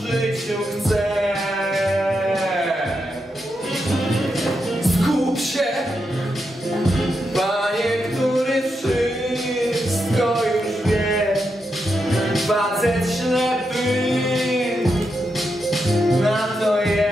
życiu chcę. Zgub się, panie, który wszystko już wie. Facet ślepy na to jest.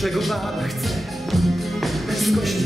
Czego pan chce? Skościć.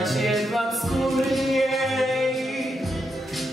Jedwab skóry jej,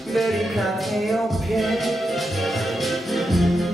delikatnie ją pięć.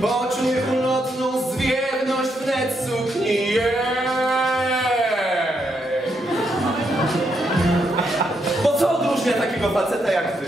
Poczuj ulotną zwiewność wnet sukni jej. Bo co odróżnia takiego faceta jak ty?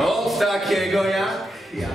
Od takiego jak ja.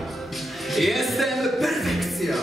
Jestem perfekcją,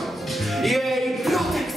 jej protekcją.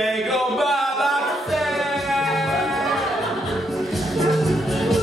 Czego baba chce?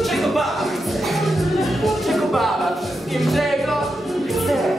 Czego baba chce? Czego baba wszystkim czego chce?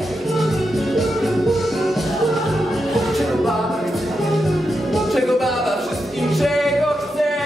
Czego baba chce? Czego baba wszystkim czego chce?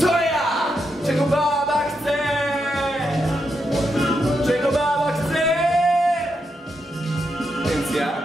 To ja! Czego baba chce? Czego baba chce? Więc ja.